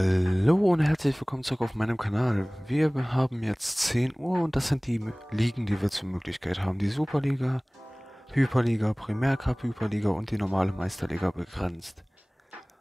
Hallo und herzlich willkommen zurück auf meinem Kanal. Wir haben jetzt 10 Uhr und das sind die Ligen, die wir zur Möglichkeit haben. Die Superliga, Hyperliga, Primärcup, Hyperliga und die normale Meisterliga begrenzt.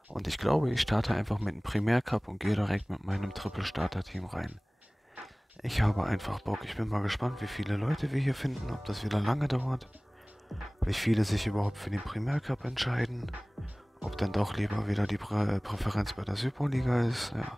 Und ich glaube, ich starte einfach mit dem Primärcup und gehe direkt mit meinem Triple-Starter-Team rein. Ich habe einfach Bock. Ich bin mal gespannt, wie viele Leute wir hier finden, ob das wieder lange dauert. Wie viele sich überhaupt für den Primärcup entscheiden ob dann doch lieber wieder die Prä Präferenz bei der Superliga ist. Ja.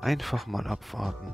Einfach mal abwarten.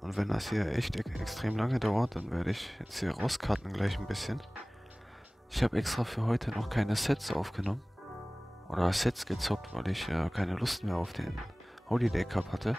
Und wenn das hier echt e extrem lange dauert, dann werde ich jetzt hier rauskarten gleich ein bisschen. Ich habe extra für heute noch keine Sets aufgenommen. Oder Sets gezockt, weil ich äh, keine Lust mehr auf den Holiday Cup hatte.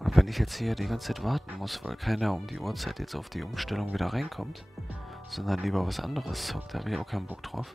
Und wenn ich jetzt hier die ganze Zeit warten muss, weil keiner um die Uhrzeit jetzt auf die Umstellung wieder reinkommt, sondern lieber was anderes zockt, da habe ich auch keinen Bock drauf.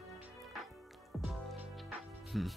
Hm.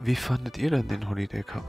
Wie fandet ihr denn den Holiday Cup?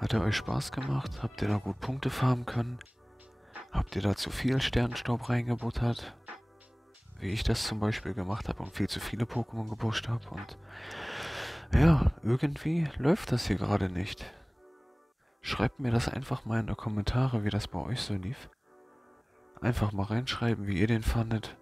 Hat er euch Spaß gemacht? Habt ihr da gut Punkte farmen können? Habt ihr da zu viel Sternenstaub reingebuttert? Wie ich das zum Beispiel gemacht habe und viel zu viele Pokémon gepusht habe und ja, irgendwie läuft das hier gerade nicht. Schreibt mir das einfach mal in die Kommentare, wie das bei euch so lief. Einfach mal reinschreiben, wie ihr den fandet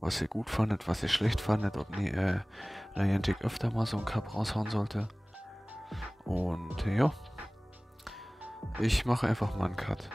was ihr gut fandet, was ihr schlecht fandet, ob nie, äh, Niantic öfter mal so einen Cup raushauen sollte. Und ja, ich mache einfach mal einen Cut.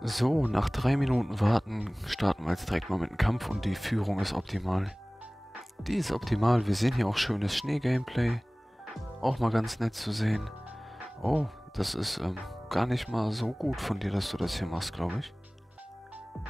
So, nach drei Minuten warten starten wir jetzt direkt mal mit dem Kampf und die Führung ist optimal. Die ist optimal, wir sehen hier auch schönes Schnee-Gameplay. Auch mal ganz nett zu sehen. Oh, das ist ähm, gar nicht mal so gut von dir, dass du das hier machst, glaube ich.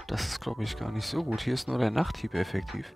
Das ist, glaube ich, gar nicht so gut. Hier ist nur der Nachthieb effektiv.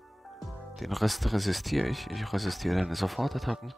Den Rest resistiere ich. Ich resistiere deine Sofortattacken.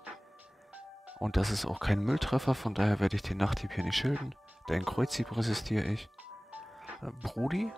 Und das ist auch kein Mülltreffer, von daher werde ich den Nachthieb hier nicht schilden. Dein Kreuzhieb resistiere ich. Äh, Brody?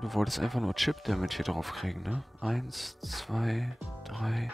Du wolltest einfach nur Chip-Damage hier drauf kriegen, ne? Eins, zwei, drei,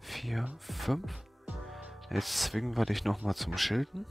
vier, fünf. Jetzt zwingen wir dich nochmal zum Schilden.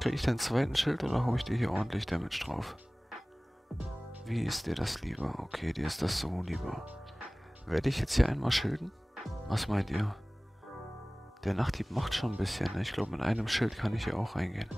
Kriege ich deinen zweiten Schild oder hau ich dir hier ordentlich Damage drauf? Wie ist dir das lieber? Okay, dir ist das so lieber. Werde ich jetzt hier einmal schilden? Was meint ihr? Der Nachthieb macht schon ein bisschen. Ne? Ich glaube, mit einem Schild kann ich hier auch reingehen.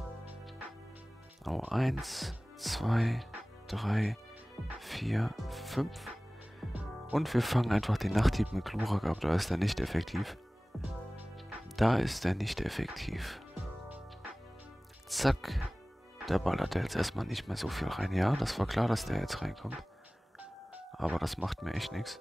Oh, eins, zwei, drei, vier, fünf. Und wir fangen einfach den Nachthieb mit Glurak ab. Da ist er nicht effektiv. Da ist er nicht effektiv. Zack. Der ballert jetzt erstmal nicht mehr so viel rein. Ja, das war klar, dass der jetzt reinkommt. Aber das macht mir echt nichts.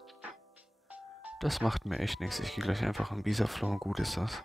Das macht mir echt nichts. Ich gehe gleich einfach in Bisaflow und gut ist das.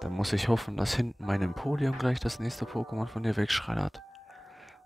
Dann muss ich hoffen, dass hinten mein Empoleon gleich das nächste Pokémon von dir wegschreddert.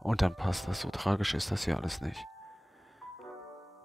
Und dann passt das. So tragisch ist das hier alles nicht.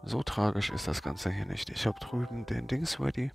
So tragisch ist das Ganze hier nicht. Ich habe drüben den Dings ready.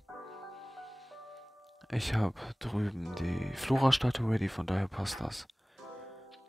Ich habe drüben die Flora-Statue ready, von daher passt das.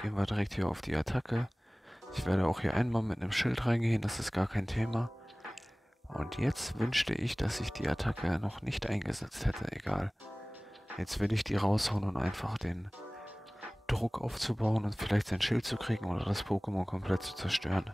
Gehen wir direkt hier auf die Attacke. Ich werde auch hier einmal mit einem Schild reingehen, das ist gar kein Thema. Und jetzt wünschte ich, dass ich die Attacke noch nicht eingesetzt hätte, egal. Jetzt will ich die raushauen und einfach den Druck aufzubauen und vielleicht sein Schild zu kriegen oder das Pokémon komplett zu zerstören.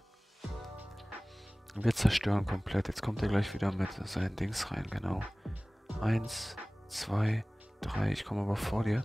Wir zerstören komplett. Jetzt kommt er gleich wieder mit seinen Dings rein, genau. Eins, zwei, drei. Ich komme aber vor dir.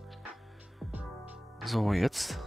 So, jetzt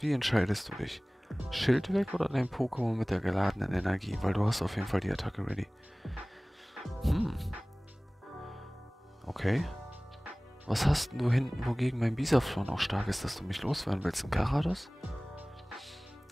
wie entscheidest du dich? Schild weg oder dein Pokémon mit der geladenen Energie? Weil du hast auf jeden Fall die Attacke ready. Hm. Okay. Was hast du hinten, wogegen mein Bisaflor auch stark ist, dass du mich loswerden willst? Ein Garados?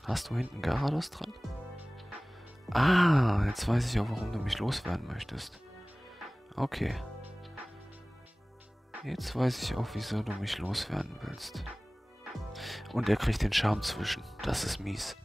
Hast du hinten Garados dran? Ah, jetzt weiß ich auch, warum du mich loswerden möchtest. Okay. Jetzt weiß ich auch, wieso du mich loswerden willst. Und er kriegt den Charme zwischen. Das ist mies.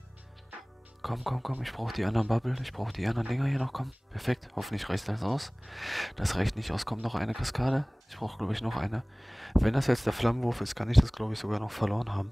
Komm, komm, komm, ich brauche die anderen Bubble. Ich brauche die anderen Dinger hier noch. Komm, perfekt. Hoffentlich reicht das aus. Das reicht nicht aus. Kommt noch eine Kaskade. Ich brauche, glaube ich, noch eine. Wenn das jetzt der Flammenwurf ist, kann ich das, glaube ich, sogar noch verloren haben.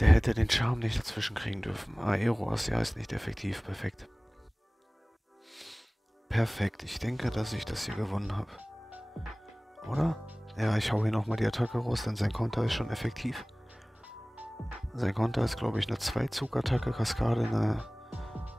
Der hätte den Charme nicht dazwischen kriegen dürfen. Aeroas, ja, ist nicht effektiv. Perfekt. Perfekt. Ich denke, dass ich das hier gewonnen habe. Oder? Ja, ich hau hier nochmal die Attacke raus, denn sein Konter ist schon effektiv. Sein Konter ist, glaube ich, eine 2-Zug-Attacke, Kaskade eine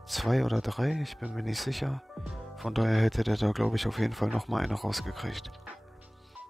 2 oder 3, ich bin mir nicht sicher. Von daher hätte der da, glaube ich, auf jeden Fall nochmal eine rausgekriegt.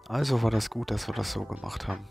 Also war das gut, dass wir das so gemacht haben.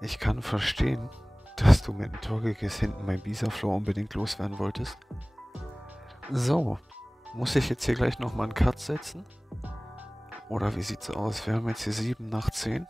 Ich kann verstehen, dass du mit dem Torgekiss hinten beim Bisaflor unbedingt loswerden wolltest. So, muss ich jetzt hier gleich nochmal einen Cut setzen? Oder wie sieht's aus? Wir haben jetzt hier 7 nach 10.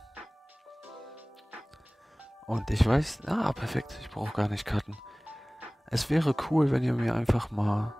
Und ich weiß, ah, perfekt, ich brauche gar nicht cutten. Es wäre cool, wenn ihr mir einfach mal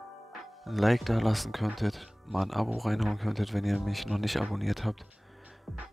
ein Like da lassen könntet, mal ein Abo reinhauen könntet, wenn ihr mich noch nicht abonniert habt.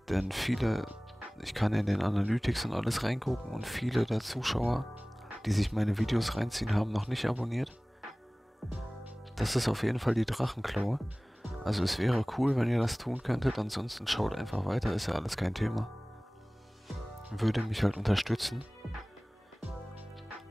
Denn viele, ich kann in den Analytics und alles reingucken und viele der Zuschauer, die sich meine Videos reinziehen, haben noch nicht abonniert. Das ist auf jeden Fall die Drachenklaue. Also es wäre cool, wenn ihr das tun könntet, ansonsten schaut einfach weiter, ist ja alles kein Thema würde mich halt unterstützen.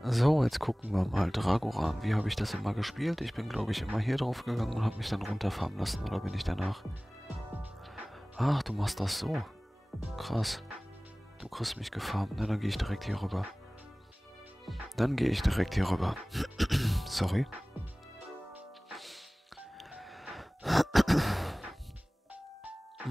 So, jetzt gucken wir mal. Dragoran, wie habe ich das immer gespielt? Ich bin, glaube ich, immer hier drauf gegangen und habe mich dann runterfahren lassen. Oder bin ich danach? Ach, du machst das so. Krass. Du kriegst mich gefarmt, ne? Dann gehe ich direkt hier rüber. Dann gehe ich direkt hier rüber. Sorry.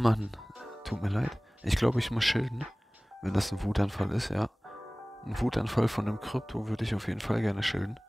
Mann, tut mir leid. Ich glaube, ich muss schilden. Wenn das ein Wutanfall ist, ja. Ein Wutanfall von einem Krypto würde ich auf jeden Fall gerne schilden.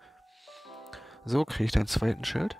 So, kriege ich deinen zweiten Schild.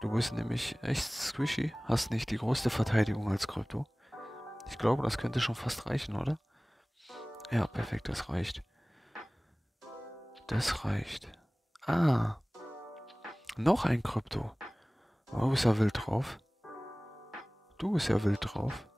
Du bist nämlich echt squishy, hast nicht die größte Verteidigung als Krypto. Ich glaube, das könnte schon fast reichen, oder? Ja, perfekt, das reicht. Das reicht. Ah. Noch ein Krypto. Oh, bist ja wild drauf. Du bist ja wild drauf.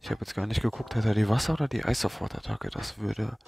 Ich habe jetzt gar nicht geguckt, hat er die Wasser- oder die Eissofort-Attacke? Das würde...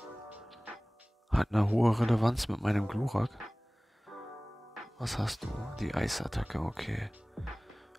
Hat eine hohe Relevanz mit meinem Glurak. Was hast du? Die Eisattacke, okay.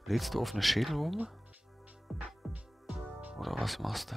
Lädst du auf eine Schädelwumme? Oder was machst du?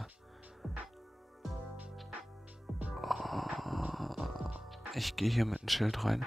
Oh, ich gehe hier mit dem Schild rein.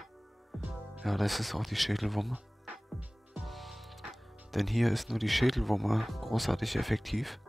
Ja, das ist auch die Schädelwumme. Denn hier ist nur die Schädelwumme großartig effektiv.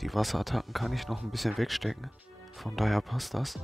Die Wasserattacken kann ich noch ein bisschen wegstecken. Von daher passt das.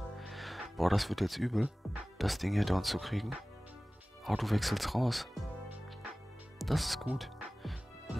Boah, das wird jetzt übel, das Ding hier down zu kriegen. Oh, du wechselst raus. Das ist gut.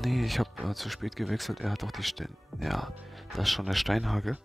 Nee, ich habe äh, zu spät gewechselt. Er hat doch die Steine. Ja, das ist schon der Steinhagel.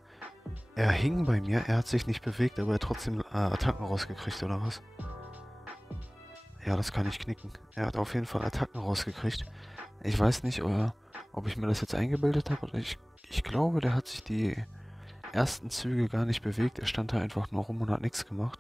Er hing bei mir, er hat sich nicht bewegt, aber er hat trotzdem äh, Attacken rausgekriegt, oder was? Ja, das kann ich knicken. Er hat auf jeden Fall Attacken rausgekriegt. Ich weiß nicht, ob ich mir das jetzt eingebildet habe, ich ich glaube, der hat sich die ersten Züge gar nicht bewegt. Er stand da einfach nur rum und hat nichts gemacht.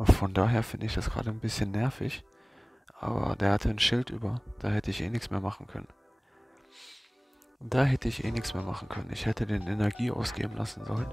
Von daher finde ich das gerade ein bisschen nervig. Aber der hatte ein Schild über. Da hätte ich eh nichts mehr machen können. Da hätte ich eh nichts mehr machen können. Ich hätte den Energie ausgeben lassen sollen.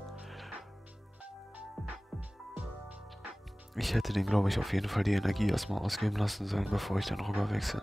Ich hätte den, glaube ich, auf jeden Fall die Energie erstmal ausgeben lassen sollen, bevor ich dann rüber wechsle.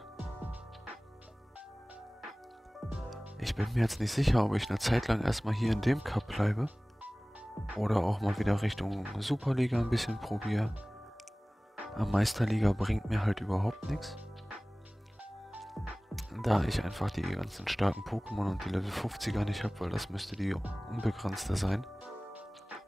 Bin mir jetzt nicht sicher, ob ich eine Zeit lang erstmal hier in dem Cup bleibe. Oder auch mal wieder Richtung Superliga ein bisschen probiere. Meisterliga bringt mir halt überhaupt nichts. Da ich einfach die ganzen starken Pokémon und die Level 50er nicht habe, weil das müsste die unbegrenzte sein.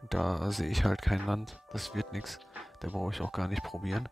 Da sehe ich halt kein Land. Das wird nichts. Da brauche ich auch gar nicht probieren.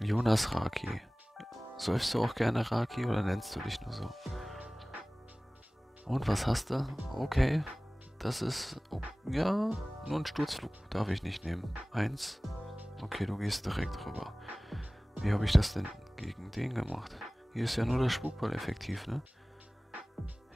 Jonas Raki. Säufst du auch gerne Raki oder nennst du dich nur so? Und was hast du? Okay. Das ist... Oh, ja, nur ein Sturzflug. Darf ich nicht nehmen. Eins. Okay, du gehst direkt rüber. Wie habe ich das denn gegen den gemacht? Hier ist ja nur der Spukball effektiv, ne?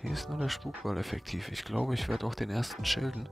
Hier ist nur der Spukball effektiv. Ich glaube, ich werde auch den ersten schilden.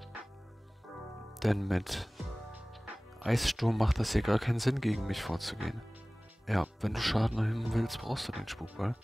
Denn mit Eissturm macht das hier gar keinen Sinn, gegen mich vorzugehen. Ja, wenn du Schaden erhöhen willst, brauchst du den Spukball.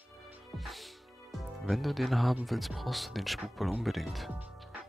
Wenn du den haben willst, brauchst du den Spukball unbedingt.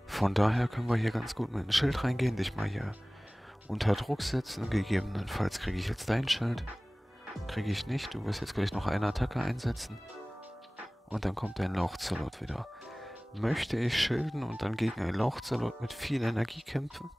Von daher können wir hier ganz gut mit dem Schild reingehen, dich mal hier unter Druck setzen. Gegebenenfalls kriege ich jetzt dein Schild. Kriege ich nicht. Du wirst jetzt gleich noch eine Attacke einsetzen. Und dann kommt dein Lauchzerlot wieder. Möchte ich schilden und dann gegen einen Lauchzerlot mit viel Energie kämpfen?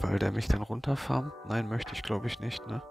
Weil der mich dann runterfarmt? Nein, möchte ich glaube ich nicht, ne?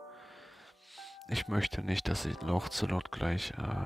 Ich möchte nicht, dass ich Lauchzerlot gleich äh,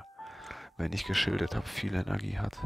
wenn ich geschildert habe, viel Energie hat.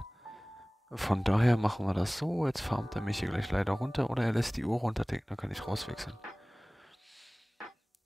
Von daher machen wir das so. Jetzt farmt er mich hier gleich leider runter oder er lässt die Uhr runterdecken, dann kann ich rauswechseln.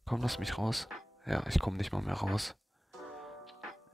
Komm, lass mich raus. Ja, ich komme nicht mal mehr raus.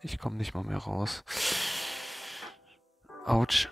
Ich komme nicht mal mehr raus. Autsch.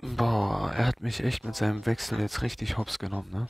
Boah, er hat mich echt mit seinem Wechsel jetzt richtig hops genommen, ne?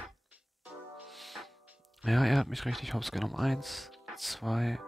Ja, er hat mich richtig hops genommen. Eins, zwei,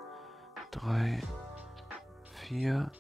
drei, vier.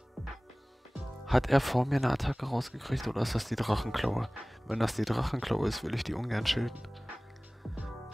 Hat er vor mir eine Attacke rausgekriegt oder ist das die Drachenklaue? Wenn das die Drachenklaue ist, will ich die ungern schilden.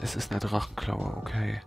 Es ist eine Drachenklaue, okay.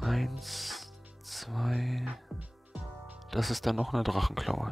Eins, zwei. Das ist dann noch eine Drachenklaue.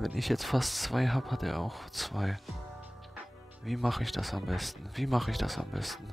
Wenn ich jetzt fast zwei habe, hat er auch zwei. Wie mache ich das am besten? Wie mache ich das am besten?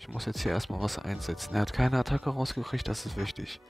Ich muss jetzt hier erstmal was einsetzen. Er hat keine Attacke rausgekriegt, das ist wichtig.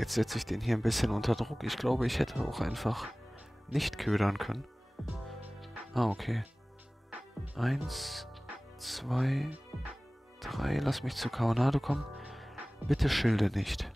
Jetzt setze ich den hier ein bisschen unter Druck. Ich glaube, ich hätte auch einfach nicht ködern können. Ah, okay. Eins, zwei, drei. Lass mich zu Kaonado kommen. Bitte schilde nicht.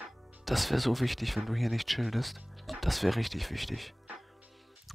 Das wäre so wichtig, wenn du hier nicht schildest. Das wäre richtig wichtig.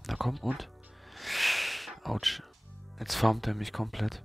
Na komm, und? Autsch. Jetzt farmt er mich komplett.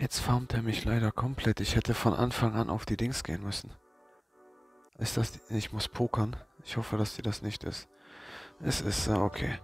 Jetzt farmt er mich leider komplett. Ich hätte von Anfang an auf die Dings gehen müssen. Ist das... Die, ich muss pokern. Ich hoffe, dass die das nicht ist. Es ist... Okay.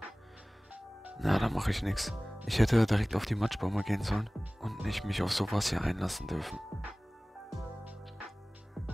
Na, da mache ich nichts. Ich hätte direkt auf die Matschbäume gehen sollen und nicht mich auf sowas hier einlassen dürfen.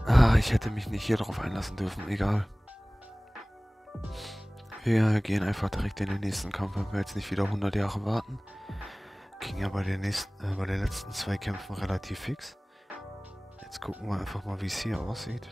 Ah, ich hätte mich nicht hier drauf einlassen dürfen. Egal. Wir gehen einfach direkt in den nächsten Kampf, wenn wir jetzt nicht wieder 100 Jahre warten. Ging ja bei den, nächsten, äh, bei den letzten zwei Kämpfen relativ fix. Jetzt gucken wir einfach mal, wie es hier aussieht.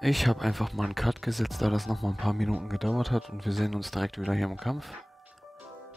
Ich habe einfach mal einen Cut gesetzt, da das nochmal ein paar Minuten gedauert hat und wir sehen uns direkt wieder hier im Kampf.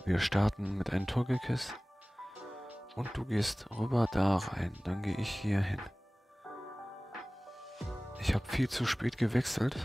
Wir starten mit einem Torgekiss. Und du gehst rüber da rein. Dann gehe ich hier hin. Ich habe viel zu spät gewechselt.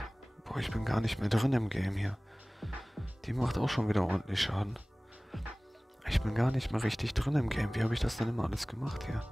Boah, ich bin gar nicht mehr drin im Game hier. Die macht auch schon wieder ordentlich Schaden. Ich bin gar nicht mehr richtig drin im Game. Wie habe ich das dann immer alles gemacht hier?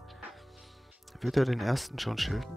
Wird er den ersten schon schilden?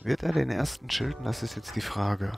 Wird er den ersten schilden? Das ist jetzt die Frage.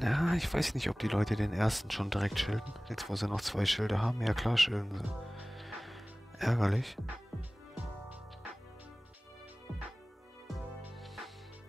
Na, ich weiß nicht, ob die Leute den ersten schon direkt schilden. Jetzt, wo sie noch zwei Schilde haben. Ja, klar schilden sie. Ärgerlich.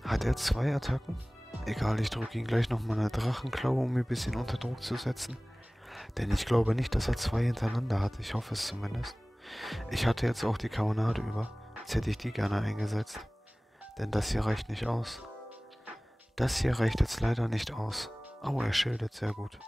Hat er zwei Attacken? Egal, ich drücke ihn gleich nochmal eine Drachenklaue, um ihn ein bisschen unter Druck zu setzen. Denn ich glaube nicht, dass er zwei hintereinander hat. Ich hoffe es zumindest. Ich hatte jetzt auch die Kaonade über. Jetzt hätte ich die gerne eingesetzt. Denn das hier reicht nicht aus. Das hier reicht jetzt leider nicht aus. Oh, er schildert sehr gut.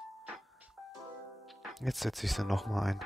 Jetzt setze ich sie nochmal ein.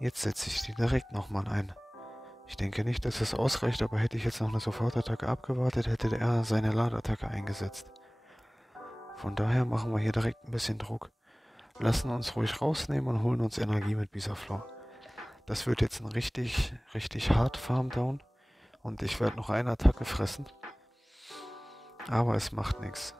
Jetzt setze ich die direkt nochmal ein. Ich denke nicht, dass es ausreicht, aber hätte ich jetzt noch eine Sofortattacke abgewartet, hätte er seine Ladattacke eingesetzt. Von daher machen wir hier direkt ein bisschen Druck. Lassen uns ruhig rausnehmen und holen uns Energie mit Bisaflor. Das wird jetzt ein richtig, richtig hart Farm Down. Und ich werde noch eine Attacke fressen. Aber es macht nichts.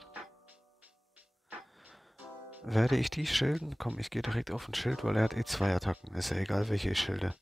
Werde ich die schilden? Komm, ich gehe direkt auf ein Schild, weil er hat eh zwei Attacken. Ist ja egal, welche ich schilde.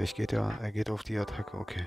Vielleicht geht er, er geht auf die Attacke, okay.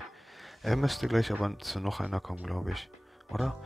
Er müsste gleich aber zu noch einer kommen, glaube ich. Oder?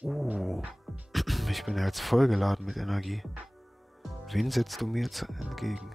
Uh, ich bin ja jetzt vollgeladen mit Energie. Wen setzt du mir jetzt entgegen?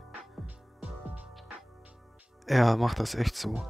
Er macht das echt so.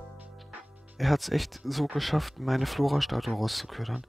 Er hat es echt so geschafft, meine Flora-Statue rauszuködern.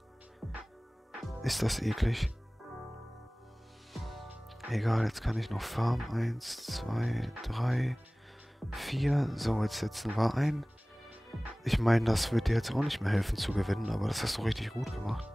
Ist das eklig. Egal, jetzt kann ich noch farmen. Eins, zwei, drei, vier. So, jetzt setzen wir ein. Ich meine, das wird dir jetzt auch nicht mehr helfen zu gewinnen, aber das hast du richtig gut gemacht.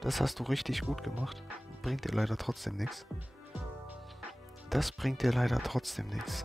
Das hast du richtig gut gemacht. Bringt dir leider trotzdem nichts. Das bringt dir leider trotzdem nichts.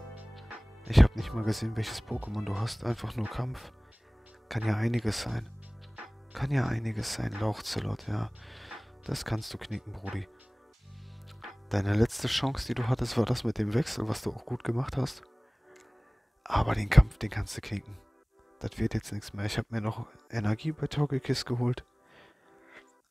Ich habe nicht mal gesehen, welches Pokémon du hast. Einfach nur Kampf. Kann ja einiges sein. Kann ja einiges sein. Lauchzelot, ja. Das kannst du knicken, Brudi. Deine letzte Chance, die du hattest, war das mit dem Wechsel, was du auch gut gemacht hast. Aber den Kampf, den kannst du knicken. Das wird jetzt nichts mehr. Ich habe mir noch Energie bei Togekiss geholt.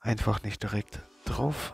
Einfach nicht direkt drauf.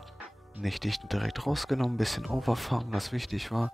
Nicht direkt rausgenommen. Bisschen overfarmen, was wichtig war.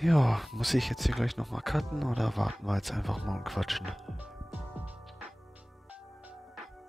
Ja, muss ich jetzt hier gleich nochmal cutten oder warten wir jetzt einfach mal und quatschen?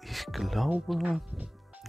Ich glaube...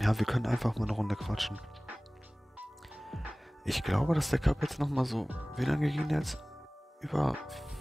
Ja, wir können einfach mal eine Runde quatschen. Ich glaube, dass der Cup jetzt nochmal so, wie lange ging jetzt? Über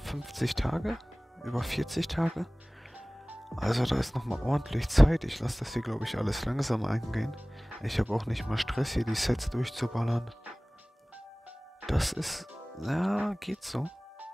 50 Tage? Über 40 Tage? Also da ist nochmal ordentlich Zeit. Ich lasse das hier, glaube ich, alles langsam eingehen. Ich habe auch nicht mal Stress, hier die Sets durchzuballern. Das ist... Ja, geht so.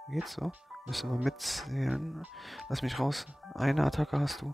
Geht so. Müssen wir mitzählen. Lass mich raus. Eine Attacke hast du.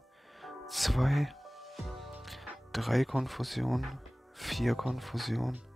Zwei. Drei Konfusionen. Vier Konfusionen.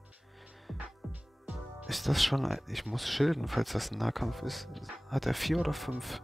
Ist das schon... Ich muss schilden, falls das ein Nahkampf ist. Hat er vier oder fünf?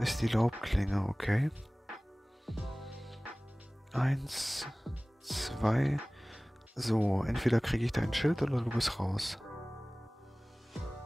Ist die Laubklinge, okay. Eins, zwei. So, entweder kriege ich dein Schild oder du bist raus.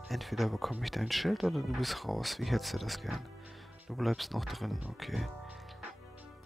Entweder bekomme ich dein Schild oder du bist raus. Wie hättest du das gern? Du bleibst noch drin, okay.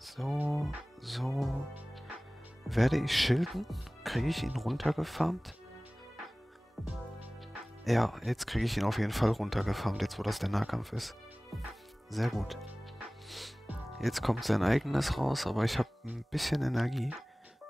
So, so. Werde ich schilden? Kriege ich ihn runtergefarmt? Ja, jetzt kriege ich ihn auf jeden Fall runtergefarmt, jetzt wo das der Nahkampf ist. Sehr gut. Jetzt kommt sein eigenes raus, aber ich habe ein bisschen Energie.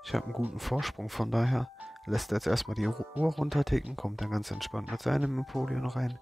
Ich habe einen guten Vorsprung, von daher lässt er jetzt erstmal die Uhr runterticken, kommt dann ganz entspannt mit seinem Napoleon rein.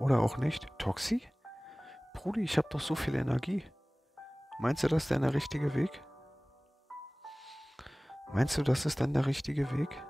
Oder auch nicht. Toxi? Brudi, ich habe doch so viel Energie. Meinst du, das ist denn der richtige Weg? Meinst du, das ist dann der richtige Weg?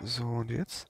So, und jetzt?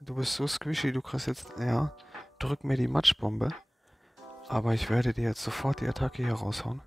Du bist so squishy, du kriegst jetzt... Ja, drück mir die Matschbombe. Aber ich werde dir jetzt sofort die Attacke hier raushauen.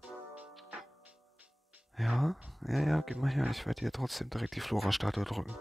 Ja, ja, ja, gib mal her. Ich werde dir trotzdem direkt die Flora-Statue drücken.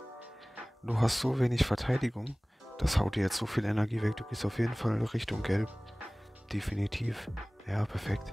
Du hast so wenig Verteidigung. Das haut dir jetzt so viel Energie weg. Du gehst auf jeden Fall Richtung Gelb. Definitiv. Ja, perfekt.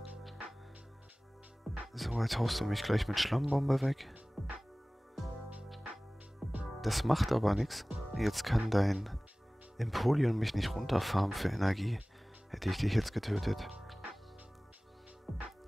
So, jetzt haust du mich gleich mit Schlammbombe weg. Das macht aber nichts. Jetzt kann dein Empoleon mich nicht runterfarmen für Energie. Hätte ich dich jetzt getötet.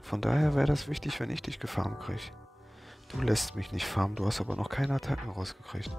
Von daher wäre das wichtig, wenn ich dich gefarmt kriege. Du lässt mich nicht farmen, du hast aber noch keine Attacken rausgekriegt.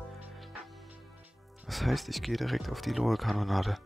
Das heißt, ich gehe direkt auf die Lohe-Kanonade.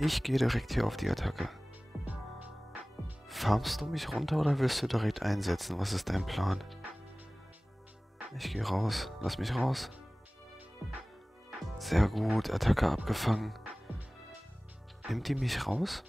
Ich gehe direkt hier auf die Attacke. Farmst du mich runter oder willst du direkt einsetzen? Was ist dein Plan? Ich gehe raus. Lass mich raus. Sehr gut, Attacke abgefangen. Nimmt die mich raus?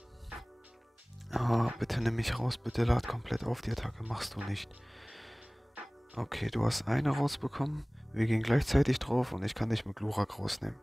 Ah, bitte nimm mich raus, bitte lad komplett auf. Die Attacke machst du nicht. Okay, du hast eine rausbekommen. Wir gehen gleichzeitig drauf und ich kann dich mit Glurak rausnehmen.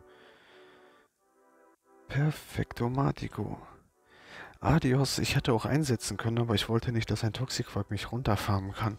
Perfekto Matico. Adios, ich hätte auch einsetzen können, aber ich wollte nicht, dass ein Toxiquack mich runterfarmen kann.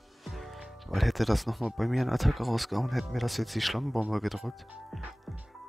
Weil hätte das nochmal bei mir eine Attacke rausgehauen, hätte mir das jetzt die Schlammbombe gedrückt.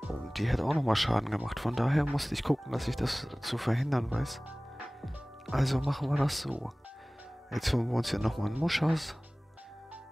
Und die hätte auch nochmal Schaden gemacht. Von daher musste ich gucken, dass ich das zu verhindern weiß. Also machen wir das so. Jetzt holen wir uns hier nochmal einen Muschas.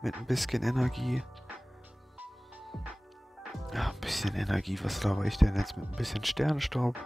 Mit ein bisschen Energie. Ja, ein bisschen Energie. Was laber ich denn jetzt mit ein bisschen Sternstaub?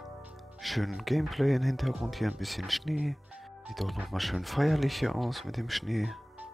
Schönen Gameplay im Hintergrund. Hier ein bisschen Schnee. Sieht auch nochmal schön feierlich hier aus mit dem Schnee.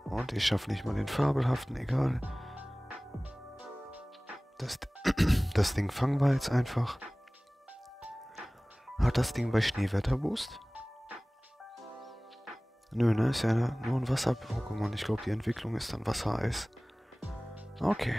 Und ich schaffe nicht mal den fabelhaften, egal. Das, das Ding fangen wir jetzt einfach. Hat das Ding bei Schneewetterboost? Nö, ne? Ist ja nur ein Wasser-Pokémon. Ich glaube, die Entwicklung ist dann Wassereis. Okay.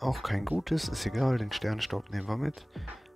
Auch kein gutes, ist egal. Den Sternstaub nehmen wir mit.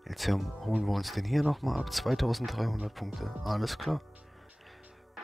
Jetzt holen wir uns den hier nochmal ab. 2300 Punkte. Alles klar.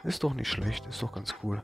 Ist doch nicht schlecht. Ist doch ganz cool.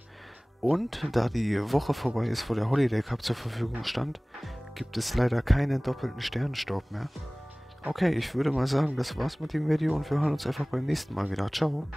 Und da die Woche vorbei ist, wo der Holiday Cup zur Verfügung stand, gibt es leider keinen doppelten Sternenstaub mehr. Okay, ich würde mal sagen, das war's mit dem Video und wir hören uns einfach beim nächsten Mal wieder. Ciao.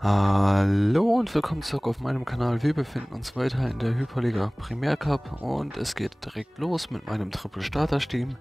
Hallo und willkommen zurück auf meinem Kanal. Wir befinden uns weiter in der Hyperliga Primär Cup und es geht direkt los mit meinem Triple Starter Steam.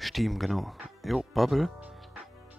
Steam, genau. Jo, Bubble.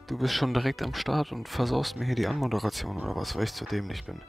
Du bist schon direkt am Start und versaust mir hier die Anmoderation oder was, weil ich zu dämlich bin.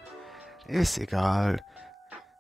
Ist egal.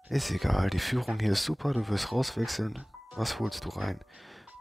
Ist egal. Die Führung hier ist super. Du wirst rauswechseln. Was holst du rein?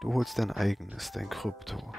Du holst dein eigenes, dein Krypto.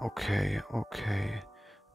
Okay, okay.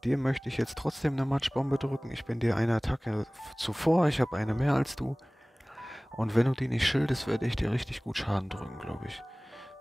Dir möchte ich jetzt trotzdem eine Matschbombe drücken. Ich bin dir eine Attacke zuvor. Ich habe eine mehr als du. Und wenn du die nicht schildest, werde ich dir richtig gut Schaden drücken, glaube ich.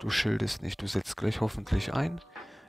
Du schildest nicht. Du setzt gleich hoffentlich ein.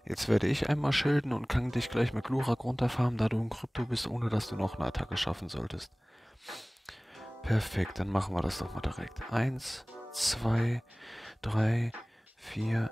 Jetzt werde ich einmal schilden und kann dich gleich mit Glurak runterfahren, da du ein Krypto bist, ohne dass du noch eine Attacke schaffen solltest. Perfekt, dann machen wir das doch mal direkt. Eins, zwei, drei, vier.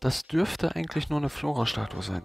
Das dürfte eigentlich nur eine Flora-Statue sein.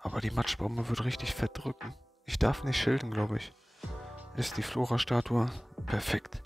Aber die Matschbombe wird richtig fett drücken. Ich darf nicht schilden, glaube ich. Ist die Flora-Statue perfekt.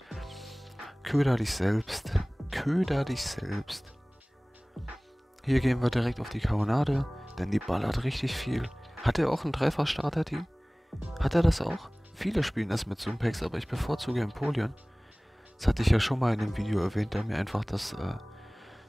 Köder dich selbst. Köder dich selbst. Hier gehen wir direkt auf die Kanonade, denn die ballert richtig viel. Hat er auch ein Dreifach-Starter-Team? Hat er das auch? Viele spielen das mit Sumpex, aber ich bevorzuge Empoleon. Das hatte ich ja schon mal in dem Video erwähnt, da mir einfach das, äh,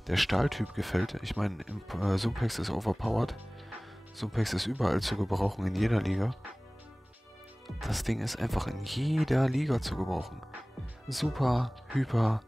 der Stahltyp gefällt. Ich meine, äh, Sumpex ist overpowered. Sumpex ist überall zu gebrauchen, in jeder Liga. Das Ding ist einfach in jeder Liga zu gebrauchen. Super, Hyper,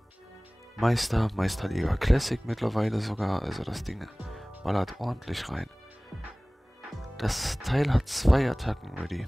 Meister, Meisterliga Classic mittlerweile sogar. Also das Ding ballert ordentlich rein. Das Teil hat zwei Attacken ready.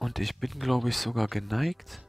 Und ich bin, glaube ich, sogar geneigt.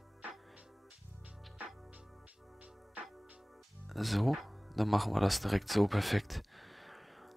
So, dann machen wir das direkt so perfekt.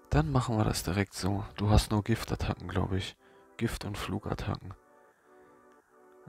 Dann machen wir das direkt so. Du hast nur Giftattacken, glaube ich. Gift- und Flugattacken.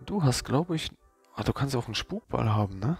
Du hast, glaube ich... Ah, du kannst auch einen Spukball haben, ne?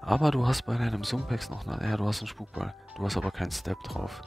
Aber du hast bei deinem Sumpex noch eine... Ja, du hast einen Spukball. Du hast aber keinen Step drauf.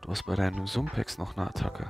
Du hast bei deinem Sumpex noch eine Attacke.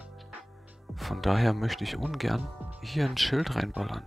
Von daher möchte ich ungern hier ein Schild reinballern.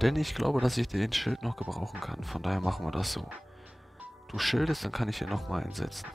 Denn ich glaube, dass ich den Schild noch gebrauchen kann. Von daher machen wir das so. Du schildest, dann kann ich hier nochmal einsetzen.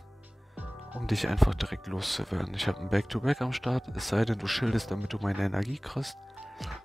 Um dich einfach direkt loszuwerden. Ich habe ein Back-to-Back -Back am Start. Es sei denn, du schildest, damit du meine Energie kriegst.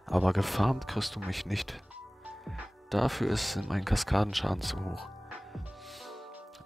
Aber gefarmt kriegst du mich nicht. Dafür ist mein Kaskadenschaden zu hoch.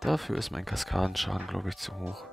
Dafür ist mein Kaskadenschaden, glaube ich, zu hoch.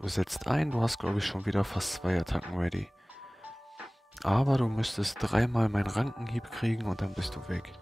Du setzt ein, du hast glaube ich schon wieder fast zwei Attacken ready. Aber du müsstest dreimal meinen Rankenhieb kriegen und dann bist du weg.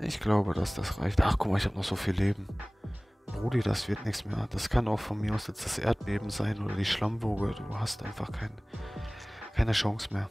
Ich glaube, dass das reicht. Ach, guck mal, ich habe noch so viel Leben. Brudi, das wird nichts mehr. Das kann auch von mir aus jetzt das Erdbeben sein oder die Schlammwoge. Du hast einfach kein, keine Chance mehr.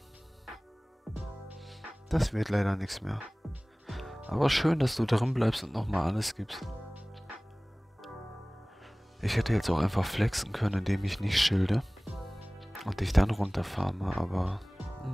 Das wird leider nichts mehr. Aber schön, dass du drin bleibst und nochmal alles gibst. Ich hätte jetzt auch einfach flexen können, indem ich nicht schilde. Und dich dann runterfarme, aber...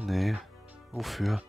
Nee. Wofür?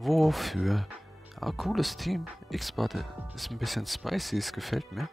Wofür? Ah, cooles Team. X-Bot ist ein bisschen spicy, es gefällt mir.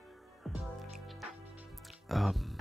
Ähm,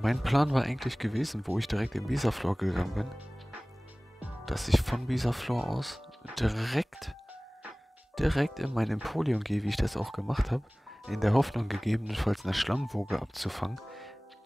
mein Plan war eigentlich gewesen, wo ich direkt in Bisaflor gegangen bin, dass ich von Bisaflor aus direkt, direkt in mein Empoleon gehe, wie ich das auch gemacht habe in der Hoffnung gegebenenfalls eine Schlammwoge abzufangen.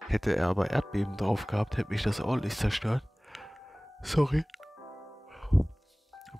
Hätte er aber Erdbeben drauf gehabt, hätte mich das ordentlich zerstört. Sorry.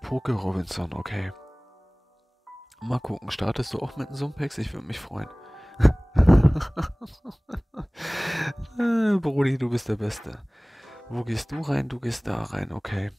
Poke Robinson, okay. Mal gucken, startest du auch mit einem Sumpex? Ich würde mich freuen. Brudi, du bist der Beste. Wo gehst du rein? Du gehst da rein, okay.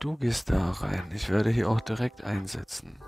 Du gehst da rein. Ich werde hier auch direkt einsetzen.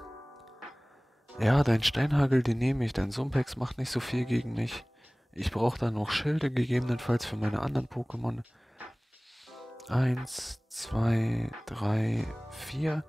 Ja, dein Steinhagel, den nehme ich. Dein Sumpex macht nicht so viel gegen mich. Ich brauche da noch Schilde gegebenenfalls für meine anderen Pokémon. Eins, zwei, drei, vier.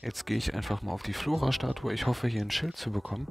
Jetzt gehe ich einfach mal auf die Flora-Statue. Ich hoffe, hier ein Schild zu bekommen.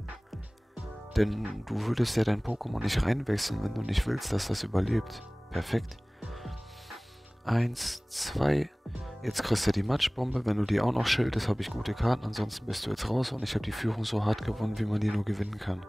Denn du würdest ja dein Pokémon nicht reinwechseln, wenn du nicht willst, dass das überlebt. Perfekt. Eins, zwei. Jetzt kriegst du die Matschbombe. Wenn du die auch noch schildest, habe ich gute Karten. Ansonsten bist du jetzt raus und ich habe die Führung so hart gewonnen, wie man die nur gewinnen kann.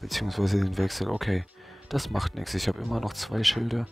Beziehungsweise den Wechsel. Okay, das macht nichts. Ich habe immer noch zwei Schilde.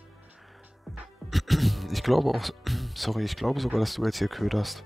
Ich glaube auch... Sorry, ich glaube sogar, dass du jetzt hier köderst.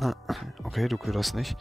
Na, okay, du köderst nicht.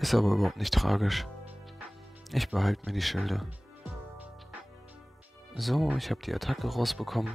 Ist aber überhaupt nicht tragisch. Ich behalte mir die Schilde. So, ich habe die Attacke rausbekommen.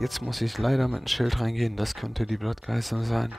Jetzt muss ich leider mit einem Schild reingehen. Das könnte die Blattgeißel sein.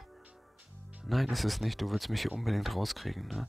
Nein, ist es nicht. Du willst mich hier unbedingt rauskriegen, ne?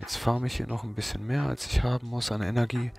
Jetzt farme ich hier noch ein bisschen mehr, als ich haben muss an Energie,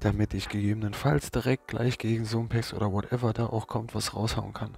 damit ich gegebenenfalls direkt gleich gegen Sumpex oder whatever da auch kommt, was raushauen kann.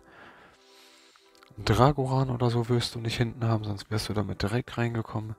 Dragoran oder so wirst du nicht hinten haben, sonst wärst du damit direkt reingekommen.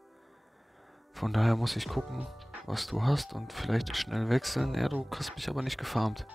Von daher muss ich gucken, was du hast und vielleicht schnell wechseln. Ja, du kriegst mich aber nicht gefarmt.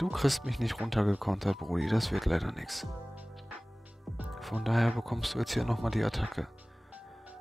Du kriegst mich nicht runtergekontert, Brudi. Das wird leider nichts. Von daher bekommst du jetzt hier nochmal die Attacke.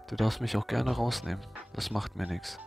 Du darfst mich auch gerne rausnehmen. Das macht mir nichts.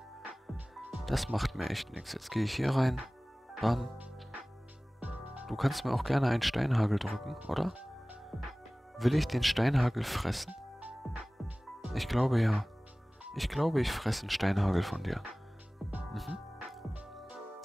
Das macht mir echt nichts. Jetzt gehe ich hier rein. Bam. Du kannst mir auch gerne einen Steinhagel drücken, oder? Will ich den Steinhagel fressen? Ich glaube ja. Ich glaube, ich fresse einen Steinhagel von dir. Mhm.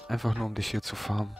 Einfach nur, um dich hier zu farmen.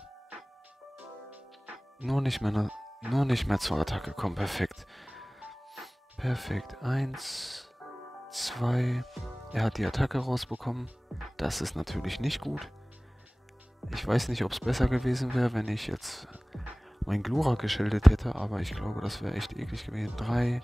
Nur nicht mehr, nur nicht mehr zur Attacke kommen. Perfekt. Perfekt. Eins, zwei. Er hat die Attacke rausbekommen. Das ist natürlich nicht gut. Ich weiß nicht, ob es besser gewesen wäre, wenn ich jetzt mein Glura geschildert hätte, aber ich glaube, das wäre echt eklig gewesen. Drei.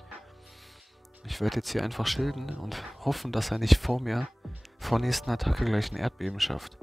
Ich werde jetzt hier einfach schilden und hoffen, dass er nicht vor mir, vor nächsten Attacke gleich ein Erdbeben schafft.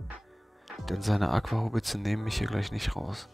Denn seine Aquahobitze nehmen mich hier gleich nicht raus.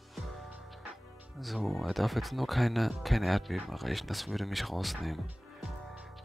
So, er darf jetzt nur keine, kein Erdbeben erreichen. Das würde mich rausnehmen.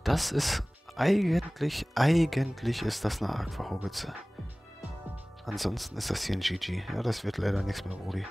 Das ist eigentlich, eigentlich ist das eine Aquahobitze. Ansonsten ist das hier ein GG. Ja, das wird leider nichts mehr, Brody.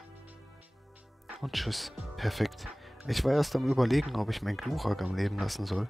Und tschüss. Perfekt. Ich war erst am überlegen, ob ich meinen Glurak am Leben lassen soll.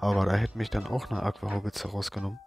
Aber da hätte mich dann auch eine Aquahobitze rausgenommen.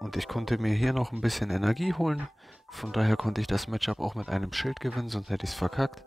Und ich konnte mir hier noch ein bisschen Energie holen. Von daher konnte ich das Matchup auch mit einem Schild gewinnen, sonst hätte ich es verkackt.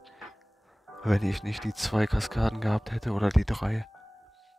Wenn ich nicht die zwei Kaskaden gehabt hätte oder die drei,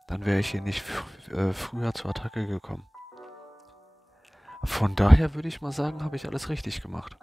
dann wäre ich hier nicht äh, früher zur Attacke gekommen. Von daher würde ich mal sagen, habe ich alles richtig gemacht.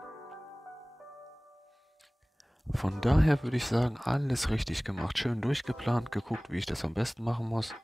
Von daher würde ich sagen, alles richtig gemacht. Schön durchgeplant, geguckt, wie ich das am besten machen muss.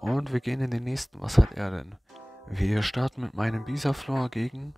Und wir gehen in den nächsten. Was hat er denn? Wir starten mit meinem Bisaflor gegen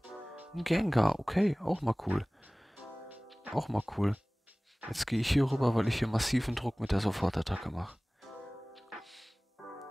einen Gengar. Okay, auch mal cool. Auch mal cool. Jetzt gehe ich hier rüber, weil ich hier massiven Druck mit der Sofortattacke mache.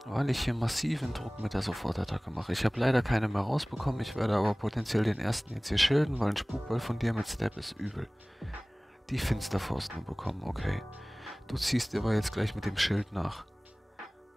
Weil ich hier massiven Druck mit der Sofortattacke mache. Ich habe leider keine mehr rausbekommen. Ich werde aber potenziell den ersten jetzt hier schilden, weil ein Spukball von dir mit Step ist übel. Die Finsterfaust nur bekommen, okay. Du ziehst aber jetzt gleich mit dem Schild nach.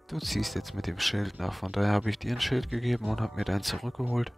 Du ziehst jetzt mit dem Schild nach. Von daher habe ich dir ein Schild gegeben und habe mir dein zurückgeholt.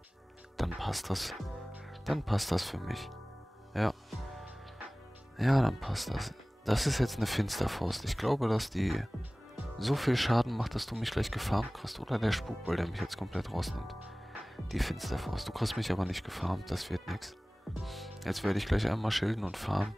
Dann passt das. Dann passt das für mich. Ja. Ja, dann passt das. Das ist jetzt eine Finsterfaust. Ich glaube, dass die so viel Schaden macht, dass du mich gleich gefarmt kriegst. Oder der Spukball, der mich jetzt komplett rausnimmt. Die Finsterfaust. Du kriegst mich aber nicht gefarmt, das wird nichts. Jetzt werde ich gleich einmal schilden und farmen.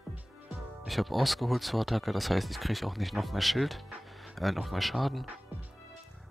Ich habe ausgeholt zur Attacke, das heißt, ich kriege auch nicht noch mehr Schild, äh, noch mehr Schaden.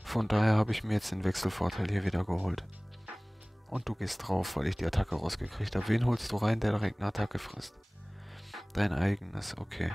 Von daher habe ich mir jetzt den Wechselvorteil hier wieder geholt. Und du gehst drauf, weil ich die Attacke rausgekriegt habe. Wen holst du rein, der direkt eine Attacke frisst? Dein eigenes, okay.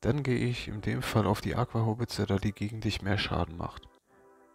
Dann gehe ich in dem Fall auf die Aquahobitze, da die gegen dich mehr Schaden macht.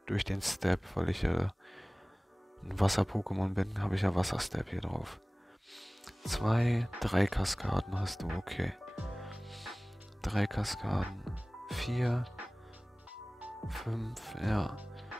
Durch den Step, weil ich ja ein Wasser-Pokémon bin, habe ich ja Wasser-Step hier drauf. Zwei, drei Kaskaden hast du, okay. Drei Kaskaden. Vier, fünf, ja.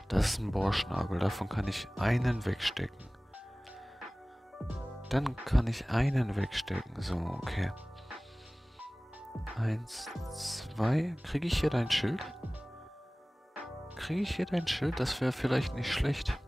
Das ist ein Bohrschnabel, davon kann ich einen wegstecken. Dann kann ich einen wegstecken, so, okay. Eins, zwei. Kriege ich hier dein Schild? Kriege ich hier dein Schild? Das wäre vielleicht nicht schlecht.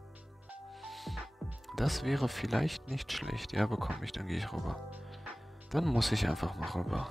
Das wäre vielleicht nicht schlecht. Ja, bekomme ich, dann gehe ich rüber. Dann muss ich einfach mal rüber.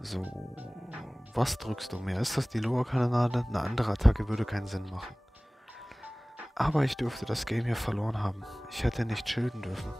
So, was drückst du mir? Ist das die Loa-Kanonade? Eine andere Attacke würde keinen Sinn machen. Aber ich dürfte das Game hier verloren haben. Ich hätte nicht schilden dürfen.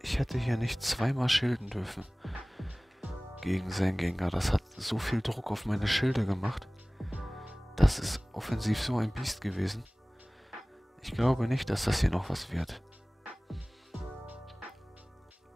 Ich hätte hier nicht zweimal schilden dürfen. Gegen Sengengar. Das hat so viel Druck auf meine Schilde gemacht. Das ist offensiv so ein Biest gewesen. Ich glaube nicht, dass das hier noch was wird.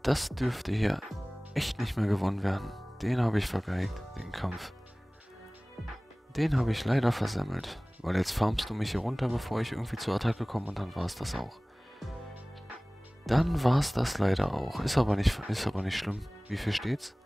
Das dürfte hier echt nicht mehr gewonnen werden. Den habe ich vergeigt, den Kampf. Den habe ich leider versemmelt. Weil jetzt farmst du mich hier runter, bevor ich irgendwie zur Attacke komme und dann war es das auch. Dann war es das leider auch. Ist aber nicht, ist aber nicht schlimm. Wie viel steht's?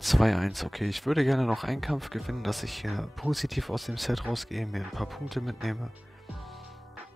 2-1, okay. Ich würde gerne noch einen Kampf gewinnen, dass ich hier positiv aus dem Set rausgehe, mir ein paar Punkte mitnehme.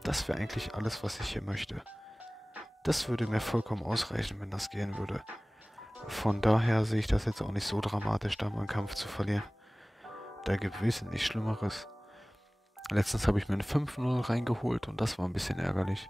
Das wäre eigentlich alles, was ich hier möchte. Das würde mir vollkommen ausreichen, wenn das gehen würde. Von daher sehe ich das jetzt auch nicht so dramatisch, da mal einen Kampf zu verlieren. Da gibt es wesentlich Schlimmeres. Letztens habe ich mir ein 5-0 reingeholt und das war ein bisschen ärgerlich.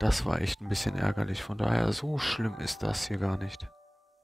Das war echt ein bisschen ärgerlich, von daher so schlimm ist das hier gar nicht.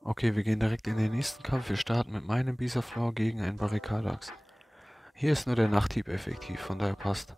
Okay, wir gehen direkt in den nächsten Kampf. Wir starten mit meinem Bisaflower gegen einen Barrikadax. Hier ist nur der Nachthieb effektiv, von daher passt.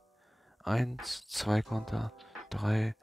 1, 2 Konter, 3,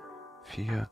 4,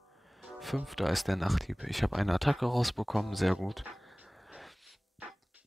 5, da ist der Nachthieb. Ich habe eine Attacke rausbekommen, sehr gut.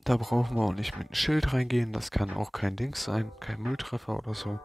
Da brauchen wir auch nicht mit einem Schild reingehen, das kann auch kein Dings sein, kein Mülltreffer oder so.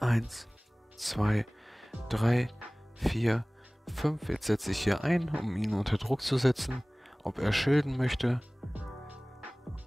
1, 2, 3, 4, 5. Jetzt setze ich hier ein, um ihn unter Druck zu setzen, ob er schilden möchte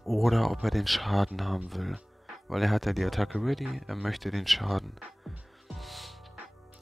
oder ob er den Schaden haben will. Weil er hat ja die Attacke ready, er möchte den Schaden.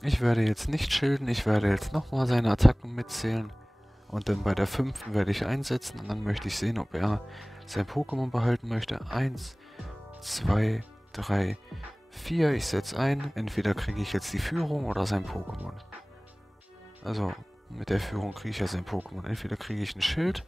Ich werde jetzt nicht schilden, ich werde jetzt nochmal seine Attacken mitzählen. Und dann bei der fünften werde ich einsetzen und dann möchte ich sehen, ob er sein Pokémon behalten möchte. Eins, zwei, drei, vier. Ich setze ein. Entweder kriege ich jetzt die Führung oder sein Pokémon. Also mit der Führung kriege ich ja sein Pokémon. Entweder kriege ich ein Schild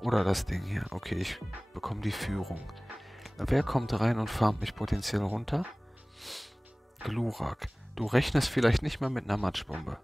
oder das Ding hier. Okay, ich bekomme die Führung. Wer kommt rein und farmt mich potenziell runter? Glurak. Du rechnest vielleicht nicht mal mit einer Matschbombe.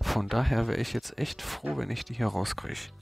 Von daher wäre ich jetzt echt froh, wenn ich die hier rauskriege.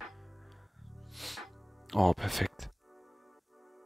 Oh, perfekt.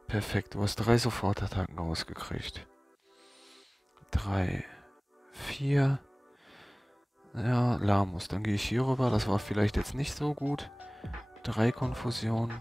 Perfekt, du hast drei Sofortattacken rausgekriegt. Drei, vier. Ja, Lamus. Dann gehe ich hier rüber. Das war vielleicht jetzt nicht so gut. Drei Konfusionen.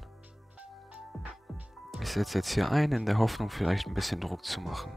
Ich setze jetzt hier ein, in der Hoffnung, vielleicht ein bisschen Druck zu machen.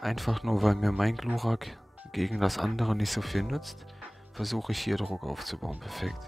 Einfach nur, weil mir mein Glurak gegen das andere nicht so viel nützt, versuche ich hier Druck aufzubauen. Perfekt.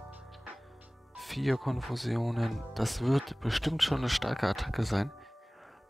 Vier Konfusionen. Das wird bestimmt schon eine starke Attacke sein.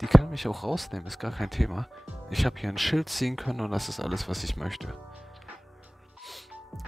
Die kann mich auch rausnehmen, ist gar kein Thema. Ich habe hier ein Schild ziehen können und das ist alles, was ich möchte.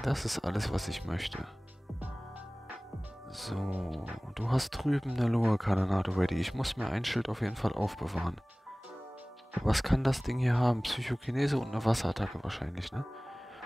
Das ist alles, was ich möchte. So, du hast drüben eine Loa Cardinado ready. Ich muss mir ein Schild auf jeden Fall aufbewahren. Was kann das Ding hier haben? Psychokinese und eine Wasserattacke wahrscheinlich, ne?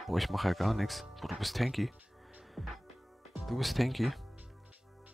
Boah, ich mache ja gar nichts. Boah, du bist tanky. Du bist tanky.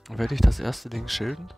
Werde ich das erste Ding schilden?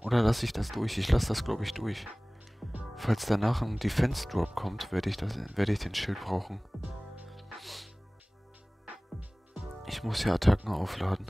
Oder lasse ich das durch? Ich lasse das, glaube ich, durch. Falls danach ein Defense Drop kommt, werde ich, das, werde ich den Schild brauchen. Ich muss ja Attacken aufladen.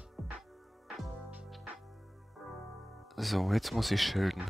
So, jetzt muss ich schilden.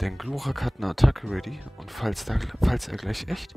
Denn Glurak hat eine Attacke ready und falls, da, falls er gleich echt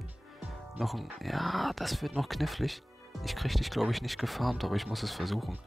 noch ein... Ja, das wird noch knifflig. Ich krieg dich, glaube ich, nicht gefarmt, aber ich muss es versuchen.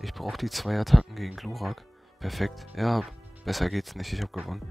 Ich brauche die zwei Attacken gegen Glurak. Perfekt. Ja, besser geht's nicht. Ich habe gewonnen.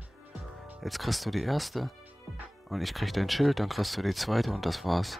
Jetzt kriegst du die erste. Und ich krieg dein Schild, dann kriegst du die zweite und das war's.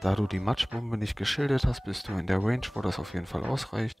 Da du die Matschbombe nicht geschildert hast, bist du in der Range, wo das auf jeden Fall ausreicht.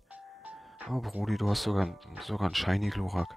Oh, Brody, du hast sogar, sogar einen Shiny Glurak.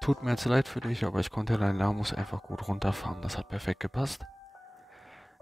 Tut mir jetzt leid für dich, aber ich konnte deinen Lamus einfach gut runterfahren. Das hat perfekt gepasst.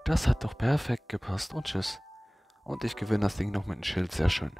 Das hat doch perfekt gepasst und tschüss. Und ich gewinne das Ding noch mit einem Schild, sehr schön.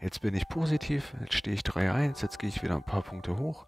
Jetzt bin ich positiv, jetzt stehe ich 3-1, jetzt gehe ich wieder ein paar Punkte hoch.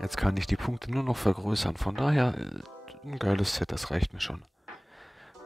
Jetzt kann ich die Punkte nur noch vergrößern, von daher äh, ein geiles Set, das reicht mir schon.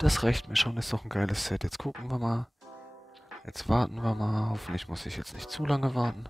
Das reicht mir schon, ist doch ein geiles Set. Jetzt gucken wir mal. Jetzt warten wir mal, hoffentlich muss ich jetzt nicht zu lange warten.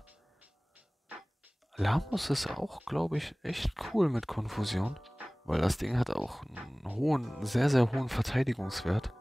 Lamus ist auch, glaube ich, echt cool mit Konfusion. Weil das Ding hat auch einen hohen, sehr, sehr hohen Verteidigungswert.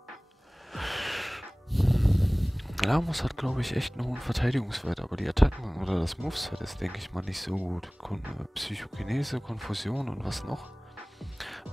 Lamus hat, glaube ich, echt einen hohen Verteidigungswert, aber die Attacken oder das Moveset ist, denke ich mal, nicht so gut. Kon Psychokinese, Konfusion und was noch?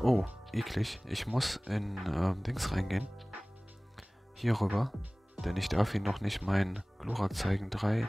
Oh, eklig. Ich muss in ähm, Dings reingehen. Hier rüber. Denn ich darf ihn noch nicht meinen Glurak zeigen. 3,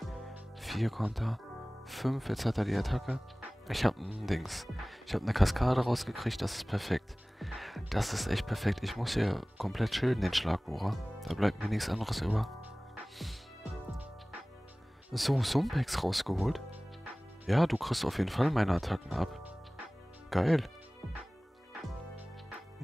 4 Konter. 5, jetzt hat er die Attacke. Ich habe ein Dings. Ich habe eine Kaskade rausgekriegt, das ist perfekt. Das ist echt perfekt. Ich muss hier komplett schilden, den Schlagbohrer. Da bleibt mir nichts anderes über. So, Sumpex rausgeholt. Ja, du kriegst auf jeden Fall meine Attacken ab. Geil.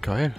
Geil.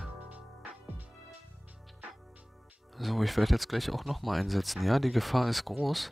So, ich werde jetzt gleich auch nochmal einsetzen. Ja, die Gefahr ist groß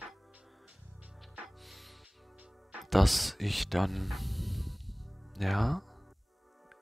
dass ich dann, ja,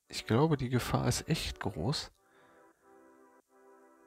ich glaube, die Gefahr ist echt groß,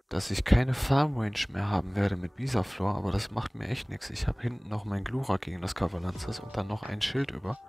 dass ich keine Farm Range mehr haben werde mit Bisaflor, aber das macht mir echt nichts. Ich habe hinten noch mein Glurak gegen das Kavalanzas und dann noch ein Schild über.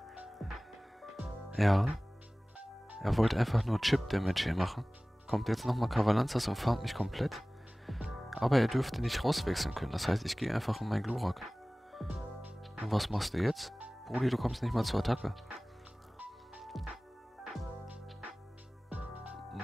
Ja. Er wollte einfach nur Chip-Damage hier machen. Kommt jetzt nochmal Kavalanzas und farmt mich komplett. Aber er dürfte nicht rauswechseln können. Das heißt, ich gehe einfach in mein Glurak. Und was machst du jetzt? Brudi, du kommst nicht mal zur Attacke.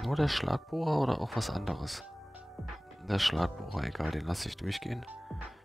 Nur der Schlagbohrer oder auch was anderes? Der Schlagbohrer, egal, den lasse ich durchgehen.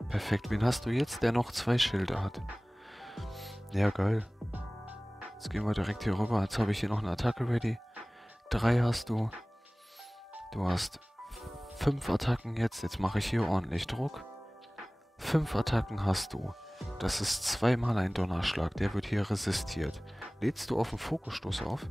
Perfekt. Wen hast du jetzt, der noch zwei Schilder hat? Ja, geil. Jetzt gehen wir direkt hier rüber. Jetzt habe ich hier noch eine Attacke ready. Drei hast du. Du hast fünf Attacken jetzt. Jetzt mache ich hier ordentlich Druck. Fünf Attacken hast du. Das ist zweimal ein Donnerschlag. Der wird hier resistiert. Lädst du auf den Fokusstoß auf?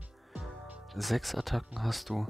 Sechs Attacken hast du.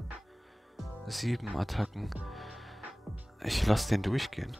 Sieben Attacken. Ich lass den durchgehen.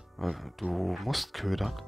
Du musst ködern.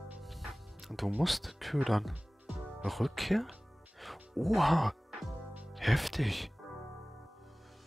Du musst ködern. Rückkehr? Oha! Heftig.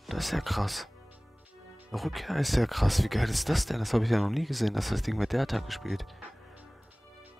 Das ist ja krass. Rückkehr ist ja krass. Wie geil ist das denn? Das habe ich ja noch nie gesehen, dass das Ding mit der Attacke spielt.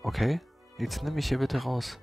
Okay, jetzt nimm mich hier bitte raus.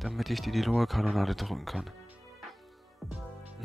Damit ich dir die Lohe-Kanonade drücken kann.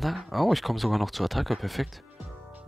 Na, oh, ich komme sogar noch zur Attacke. Perfekt.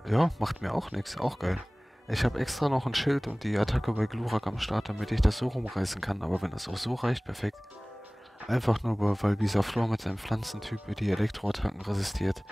Ja, macht mir auch nichts. Auch geil. Ich habe extra noch ein Schild und die Attacke bei Glurak am Start, damit ich das so rumreißen kann. Aber wenn das auch so reicht, perfekt. Einfach nur, weil dieser Flor mit seinem Pflanzentyp die Elektroattacken resistiert.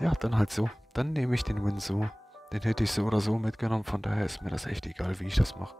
Ja, dann halt so. Dann nehme ich den Win so. Den hätte ich so oder so mitgenommen, von daher ist mir das echt egal, wie ich das mache.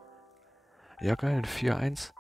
Ja geil, ein 4-1.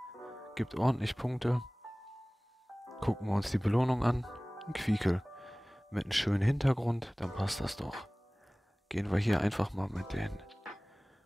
Gibt ordentlich Punkte. Gucken wir uns die Belohnung an. Ein Quiekel. Mit einem schönen Hintergrund, dann passt das doch. Gehen wir hier einfach mal mit den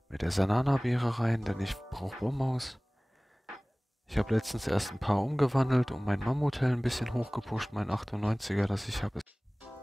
mit der Sanana-Beere rein, denn ich brauche Bonbons. Ich habe letztens erst ein paar umgewandelt und mein Mammutel ein bisschen hochgepusht, mein 98er, das ich habe.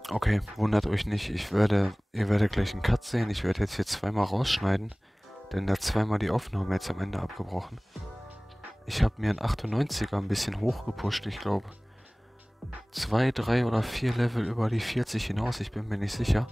Okay, wundert euch nicht, ich werde, ihr werdet gleich einen Cut sehen. Ich werde jetzt hier zweimal rausschneiden, denn da zweimal die Aufnahme jetzt am Ende abgebrochen. Ich habe mir einen 98er ein bisschen hochgepusht, ich glaube zwei, drei oder vier Level über die 40 hinaus, ich bin mir nicht sicher.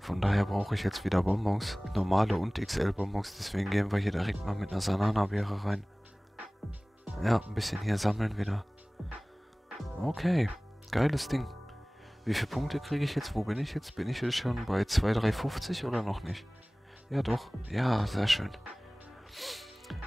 Von daher brauche ich jetzt wieder Bonbons, normale und XL-Bonbons, deswegen gehen wir hier direkt mal mit einer Sanana-Beere rein. Ja, ein bisschen hier sammeln wieder. Okay, geiles Ding. Wie viele Punkte kriege ich jetzt? Wo bin ich jetzt? Bin ich jetzt schon bei 2,350 oder noch nicht? Ja, doch. Ja, sehr schön.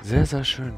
Sehr, sehr schön.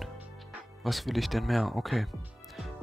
Was will ich denn mehr? Okay.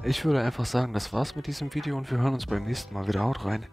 Ich würde einfach sagen, das war's mit diesem Video und wir hören uns beim nächsten Mal wieder. Haut rein.